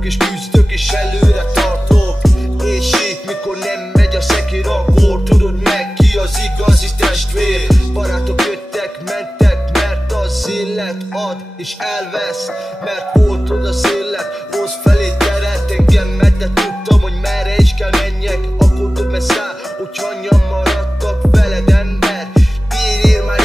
akarok És küzdök és előre tartok. És itt mikor nem megy a szekir Akkor tudod meg ki az igazi testvér. Barátok jöttek, mentek Mert az élet ad és elvesz. Mert volt oda szélet Rossz felé terelt meg De tudtam, hogy merre is kell menjek. Akkor több messze, hogy annyian maradtak veled ember. Térjél már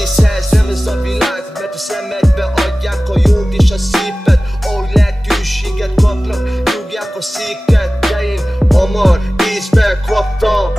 észhez, nem ez a világ Mert a szemedbe adják a jót és a szépet a széket De én hamar észbe kaptam.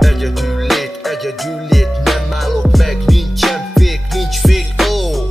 Egyedül lét, egyedül lét, nem állok meg Nincsen fék, nincs fék, ó.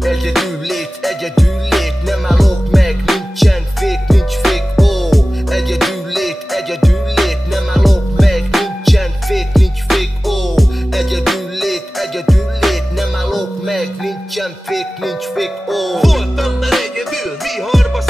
Egyedül lét, egyedül lét, nem állok meg Nincsen fék, nincs fék, ó. Egyedül lét, egyedül lét, nem állok meg Nincsen fék, nincs fék, ó. Egyedül lét, egyedül lét, nem állok meg Nincsen fék, nincs fék, ó. Voltam már egyedül, viharba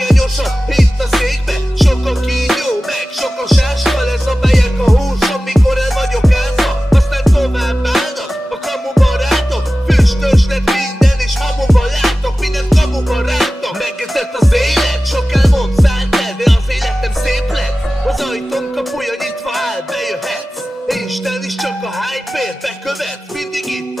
magányosan, itt a székbe Sok a kígyó, meg sok a sáskal Ez a bejek a hús, amikor el vagyok ázva Aztán tovább állnak a kamu barátok Füstös lett minden, és hamuban látok Mindent kamuban rágtak Megkezdett az élet, sok álmom szállt el De az életem szép lett Az ajtóm kapuja nyitva áll, bejöhetsz. Isten is csak a hype-ért bekövet Mindig itt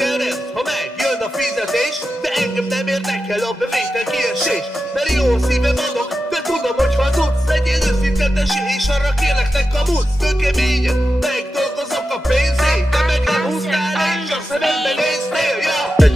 ered, ha megjön a fizetés De engem nem érdekel a bevétel kiesés Mert jó szívem adok,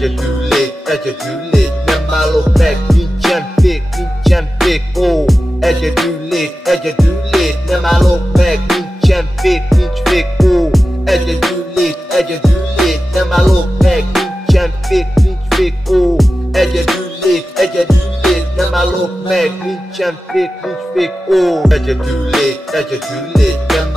ja Egyedül lét, egyedül lét, nem állok meg Nincsen fék, nincsen fék, ó Egyedül lét, egyedül lét, nem állok meg Nincsen fék, nincs fék, ó Egyedül lét, egyedül lét, nem állok meg Nincsen fék, nincs fék, ó Egyedül lét, egyedül lét, nem állok meg Nincsen fék, nincs fék, ó Egyedül lét, egyedül lét, nem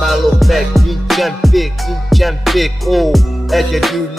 állok meg Nincsen fék, nincsen fék, ó Egyedül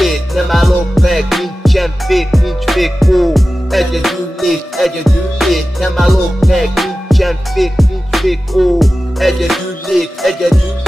lét, nem állok meg Nincsen fék, nincs fék, ó Egyedül lét, nem állok meg Nincsen fék, nincs fék, ó Egyedül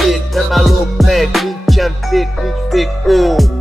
lét, nem állok meg Nincsen fék, nincs fék, ó